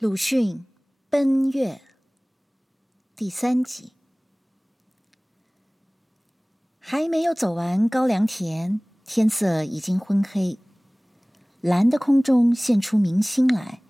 鲁迅奔月第三集，还没有走完高粱田，天色已经昏黑，蓝的空中现出明星来，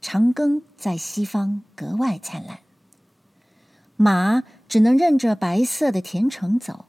长庚在西方格外灿烂。马只能任着白色的田埕走，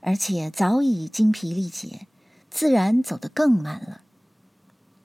而且早已精疲力竭，自然走得更慢了。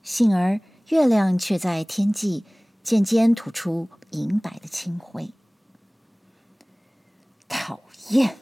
幸而月亮却在天际。渐渐吐出银白的清灰。讨厌！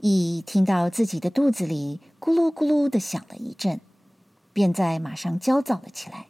一听到自己的肚子里咕噜咕噜的响了一阵，便在马上焦躁了起来。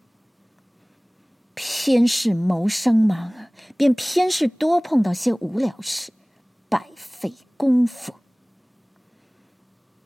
偏是谋生忙，便偏是多碰到些无聊事，白费功夫。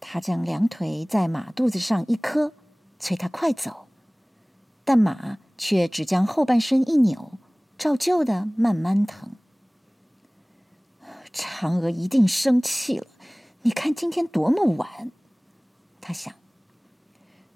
他将两腿在马肚子上一磕，催他快走，但马。却只将后半身一扭，照旧的慢慢疼。嫦娥一定生气了，你看今天多么晚，他想，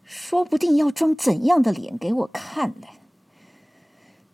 说不定要装怎样的脸给我看呢？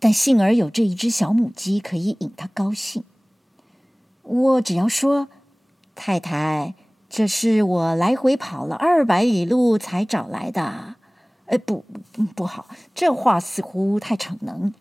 但幸而有这一只小母鸡可以引他高兴。我只要说，太太，这是我来回跑了二百里路才找来的。哎，不，不好，这话似乎太逞能。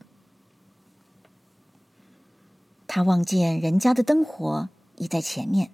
他望见人家的灯火已在前面，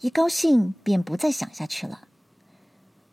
一高兴便不再想下去了。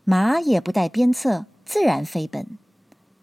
马也不带鞭策，自然飞奔。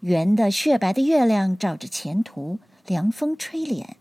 圆的雪白的月亮照着前途，凉风吹脸，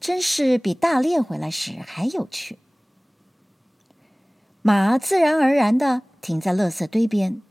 真是比大猎回来时还有趣。马自然而然的停在垃圾堆边。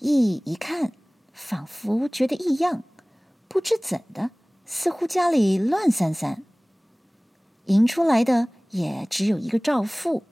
羿一看，仿佛觉得异样，不知怎的，似乎家里乱散散。迎出来的也只有一个赵父。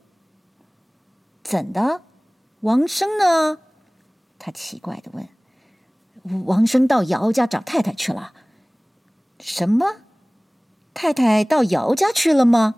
怎的？王生呢？他奇怪地问。王生到姚家找太太去了。什么？太太到姚家去了吗？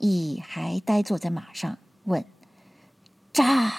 羿还呆坐在马上，问。喳。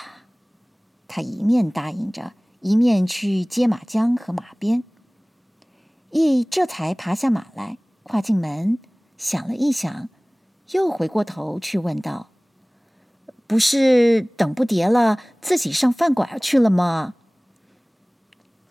他一面答应着，一面去接马缰和马鞭。羿这才爬下马来，跨进门，想了一想，又回过头去问道：“不是等不迭了，自己上饭馆去了吗？”“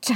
这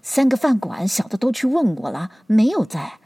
三个饭馆，小的都去问过了，没有在。”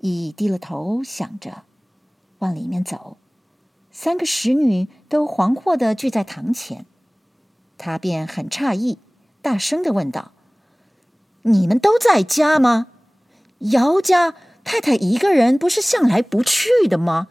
羿低了头想着，往里面走。三个使女都惶惑地聚在堂前，他便很诧异，大声地问道：“你们都在家吗？姚家太太一个人不是向来不去的吗？”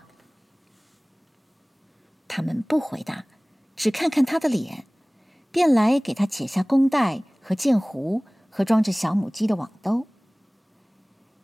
他们不回答，只看看他的脸，便来给他解下弓带和箭壶和装着小母鸡的网兜。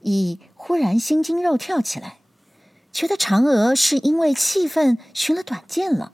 乙忽然心惊肉跳起来。觉得嫦娥是因为气愤寻了短见了，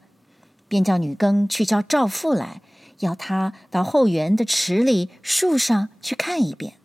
便叫女更去叫赵妇来，要他到后园的池里、树上去看一遍。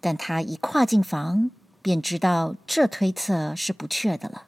但他一跨进房，便知道这推测是不确的了。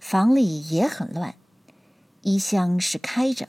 房里也很乱，衣箱是开着，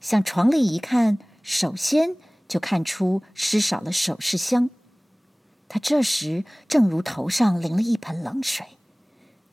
向床里一看，首先就看出失少了首饰箱。他这时正如头上淋了一盆冷水，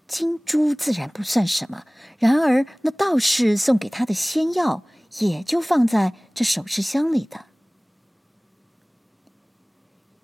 金珠自然不算什么，然而那道士送给他的仙药也就放在这首饰箱里的。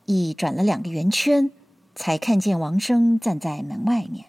羿转了两个圆圈，才看见王生站在门外面。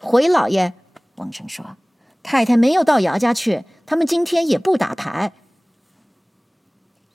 回老爷，王生说：“太太没有到姚家去，他们今天也不打牌。”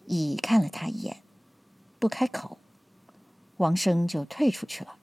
羿看了他一眼，不开口。王生就退出去了。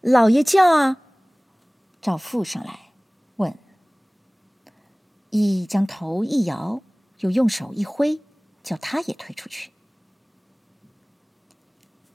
老爷叫啊！赵富上来问。羿将头一摇，又用手一挥，叫他也退出去。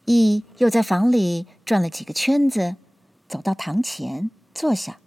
羿又在房里转了几个圈子，走到堂前坐下，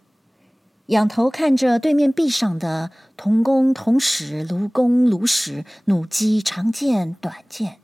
仰头看着对面壁上的铜弓、铜矢、卢弓、卢矢、弩机、长剑、短剑。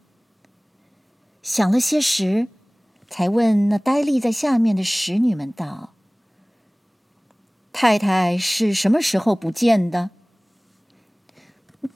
想了些时，才问那呆立在下面的使女们道：“太太是什么时候不见的？”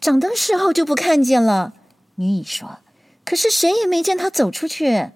掌灯时候就不看见了。女乙说：“可是谁也没见她走出去。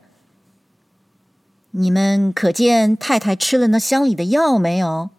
你们可见太太吃了那箱里的药没有？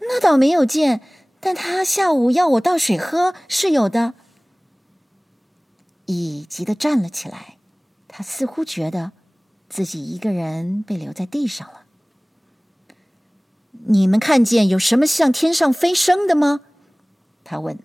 那倒没有见，但她下午要我倒水喝是有的。”乙急得站了起来，他似乎觉得自己一个人被留在地上了。你们看见有什么向天上飞升的吗？他问。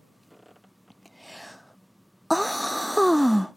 哦，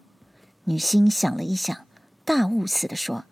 女星想了一想，大悟似的说：“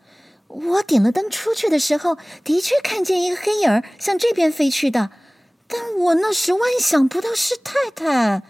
我点了灯出去的时候，的确看见一个黑影儿向这边飞去的，但我那时万想不到是太太。”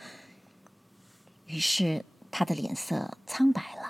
于是他的脸色苍白了。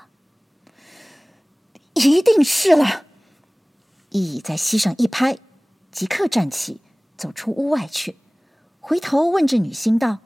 一定是了。乙在膝上一拍。即刻站起，走出屋外去，回头问着女星道：“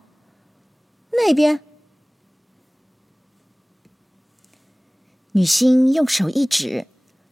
那边？”女星用手一指，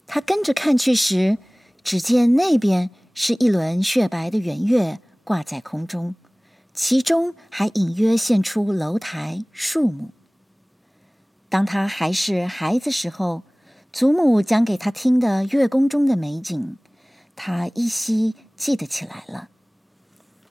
她跟着看去时，只见那边是一轮雪白的圆月挂在空中，其中还隐约现出楼台、树木。当她还是孩子时候，祖母讲给他听的月宫中的美景。他依稀记得起来了。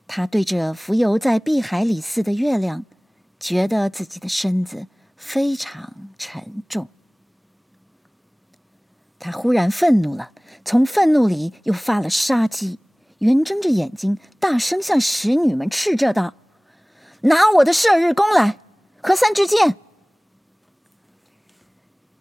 他对着浮游在碧海里似的月亮，觉得自己的身子非常沉重。他忽然愤怒了，从愤怒里又发了杀机，圆睁着眼睛，大声向使女们斥责道：“拿我的射日弓来，和三支箭。”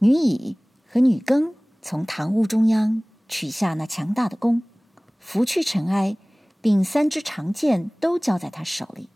女乙和女庚从堂屋中央。取下那强大的弓，拂去尘埃，并三支长箭都交在他手里。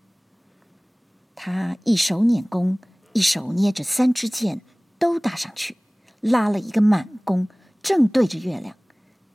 他一手捻弓，一手捏着三支箭，都搭上去，拉了一个满弓，正对着月亮，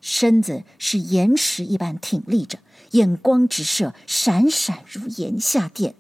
身子是岩石一般挺立着，眼光直射，闪闪如炎夏电，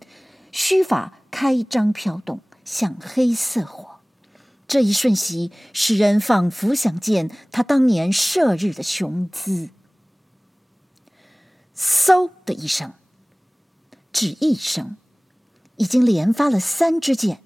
须发开张飘动，像黑色火。这一瞬息，使人仿佛想见他当年射日的雄姿。嗖的一声，只一声，已经连发了三支箭，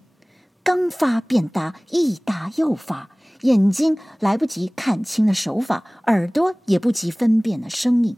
刚发便搭，一搭又发，眼睛来不及看清了手法，耳朵也不及分辨了声音。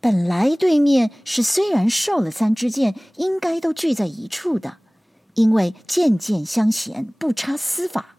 本来对面是虽然受了三支箭，应该都聚在一处的。因为箭箭相衔，不差丝法。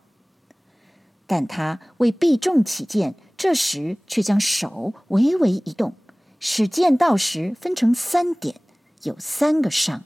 但他为避重起见，这时却将手微微一动，使箭到时分成三点，有三个伤。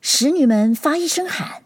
使女们发一声喊，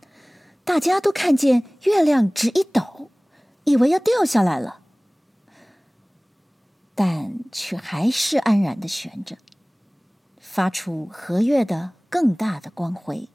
大家都看见月亮直一抖，以为要掉下来了，但却还是安然的悬着。发出和月的更大的光辉，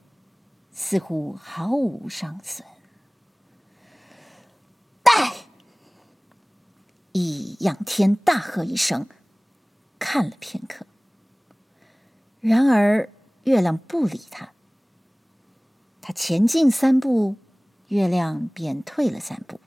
似乎毫无伤损。带！乙仰天大喝一声，看了片刻，然而月亮不理他。他前进三步，月亮便退了三步；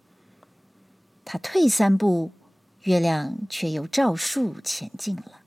他退三步，月亮却又照数前进了。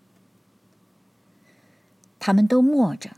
他们都默着，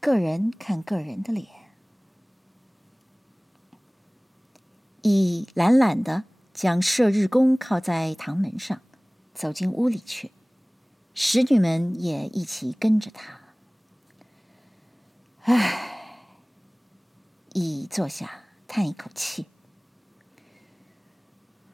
个人看个人的脸。乙懒懒的将射日弓靠在堂门上，走进屋里去。使女们也一起跟着他。唉，乙坐下，叹一口气。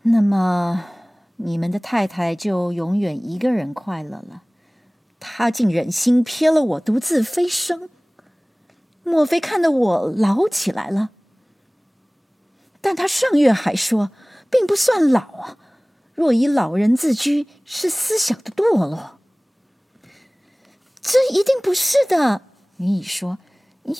那么，你们的太太就永远一个人快乐了。他竟忍心撇了我独自飞升，莫非看得我老起来了？但他上月还说，并不算老啊。若以老人自居，是思想的堕落。这一定不是的。女乙说：“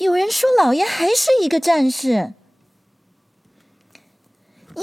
有人说老爷还是一个战士，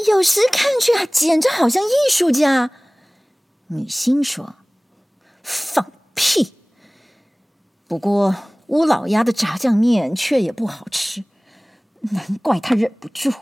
有时看去啊，简直好像艺术家。”女星说：“放。”屁！不过乌老鸭的炸酱面却也不好吃，难怪他忍不住。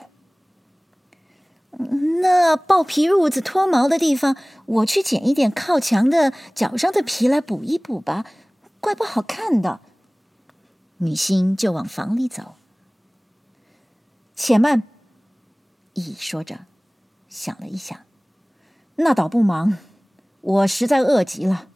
那豹皮褥子脱毛的地方，我去捡一点靠墙的脚上的皮来补一补吧，怪不好看的。女星就往房里走。且慢，羿说着，想了一想，那倒不忙，我实在饿极了，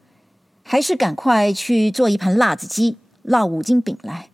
还是赶快去做一盘辣子鸡，烙五斤饼来，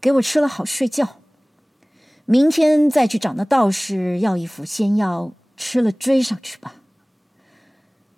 给我吃了好睡觉。明天再去找那道士要一副仙药，吃了追上去吧。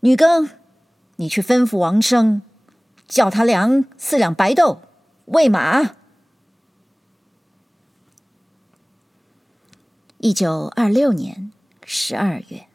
女更，你去吩咐王生，叫他量四两白豆，喂马。一九二六年十二月。